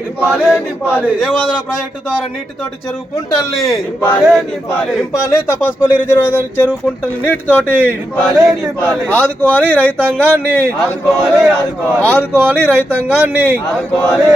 నింపాలి నింపాలి దేవాదుల ప్రాజెక్టు ద్వారా నీటితోటి చెరువు కుంటల్ని నింపాలి నింపాలి. నింపాలి తపస్పల్లి రిజర్వాయర్ చెరువు కుంటల్ని నీటితోటి. నింపాలి నింపాలి. ఆదుకోవాలి రైతాంగాన్ని. ఆదుకోవాలి ఆదుకోవాలి. ఆదుకోవాలి రైతాంగాన్ని. ఆదుకోవాలి.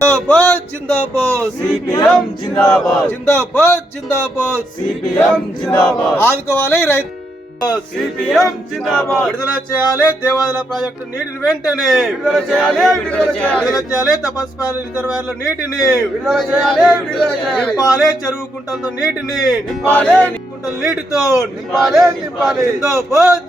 జిందాబాద్ జిందాబాద్. సిపిఎం జిందాబాద్. జిందాబాద్ జిందాబాద్. సిపిఎం జిందాబాద్. ఆదుకోవాలి రైతు సిపిఎం జిందాబాద్. విడుదల చేయాలి దేవాదుల ప్రాజెక్టు నీటిని వెంటనే. విడుదల చేయాలి విడుదల చేయాలి. విడుదల చేయాలి తపస్పల్లి రిజర్వాయర్ల నీటిని. విడుదల చేయాలి విడుదల చేయాలి. నింపాలి చెరువు కుంటలతో నీటిని. నింపాలి. కుంటల నీటితో. నింపాలి నింపాలి. జిందాబాద్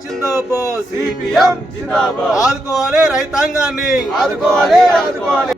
జిందాబాద్. సిపిఎం జిందాబాద్. ఆదుకోవాలి రైతాంగాన్ని. ఆదుకోవాలి ఆదుకోవాలి.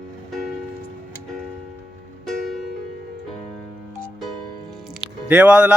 దేవాదుల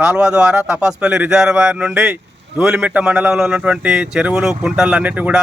కాల్వ ద్వారా తపాస్పల్లి రిజర్వాయర్ నుండి ధూలిమిట్ట మండలంలో ఉన్నటువంటి చెరువులు కుంటలన్నిటి కూడా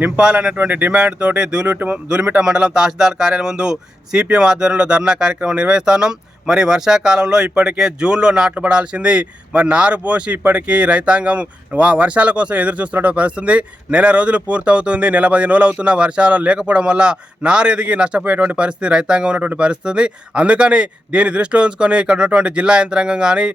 నింపాలన్నటువంటి డిమాండ్ తోటి ధూలిమిట్ట ధూలిమిట్ట మండలం తహసీల్దార్ కార్యాలయం ముందు సిపిఎం ఆధ్వర్యంలో ధర్నా కార్యక్రమం నిర్వహిస్తున్నాం మరి వర్షాకాలంలో ఇప్పటికే జూన్లో నాట్లు పడాల్సింది. మరి నారు పోసి ఇప్పటికీ రైతాంగం వా- వర్షాల కోసం ఎదురు చూస్తున్న పరిస్థితుంది నెల రోజులు పూర్తవుతుంది. నెల పది రోజులు అవుతున్న వర్షాలు లేకపోవడం వల్ల నారు ఎదిగి నష్టపోయేటువంటి పరిస్థితి రైతాంగం ఉన్నటువంటి పరిస్థితి. అందుకని దీన్ని దృష్టిలో ఉంచుకొని ఇక్కడ ఉన్నటువంటి జిల్లా యంత్రాంగం కానీ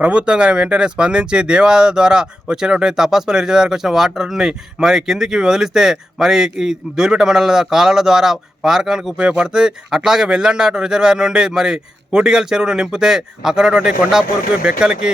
ప్రభుత్వం కానీ వెంటనే స్పందించి దేవాల ద్వారా వచ్చినటువంటి తపస్పల్లి రిజర్వాయర్కి వచ్చిన వాటర్ని మరి కిందికి వదిలిస్తే మరి ఈ దూలిపేట మండల కాలాల ద్వారా పార్కానికి ఉపయోగపడుతుంది అట్లాగే వెల్లండ రిజర్వాయర్ నుండి మరి కూటిగల్ చెరువును నింపితే అక్కడటువంటి కొండాపూర్కి బెక్కలకి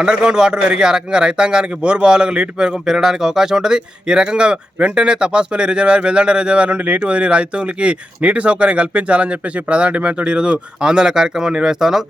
అండర్ గ్రౌండ్ వాటర్ పెరిగి ఆ రకంగా రైతాంగానికి బోర్ బావులకు నీటి పెరగం పెరగడానికి అవకాశం ఉంటుంది. ఈ రకంగా వెంటనే తపాస్పల్లి రిజర్వాయర్ వెల్లండ రిజర్వాయర్ నుండి నీటి వదిలి రైతులకి నీటి సౌకర్యం కల్పించాలని చెప్పేసి ప్రధాన డిమాండ్తో ఈరోజు ఆందోళన కార్యక్రమం నిర్వహిస్తా ఉన్నాం.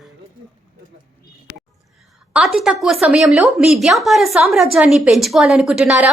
అతి తక్కువ సమయంలో మీ వ్యాపార సామ్రాజ్యాన్ని పెంచుకోవాలనుకుంటున్నారా?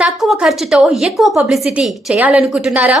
తక్కువ ఖర్చుతో ఎక్కువ పబ్లిసిటీ చేయాలనుకుంటున్నారా?